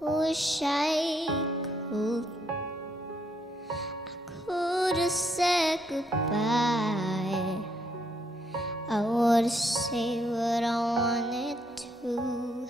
wish I could. I could have said goodbye. I would have said what I wanted to.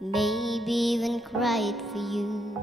Maybe even cried for you.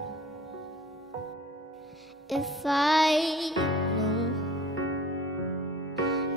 If I knew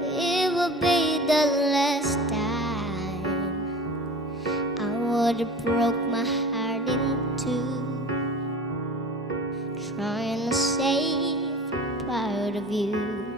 it would be the last have broke my heart in two, trying to save part of you.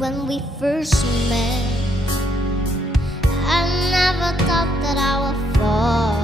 When we first met, I never thought that I would fall.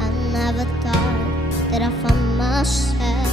I never thought that I found myself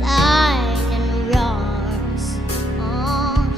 lying in your arms. Oh.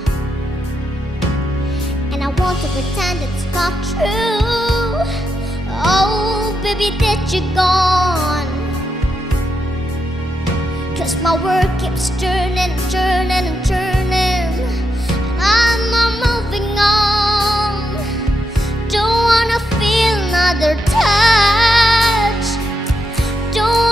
And I want to pretend it's not true. Oh, baby, that you're gone. Cause my world keeps turning, turning, turning.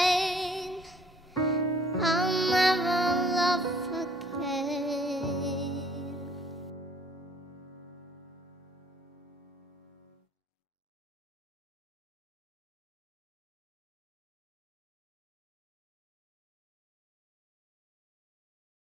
say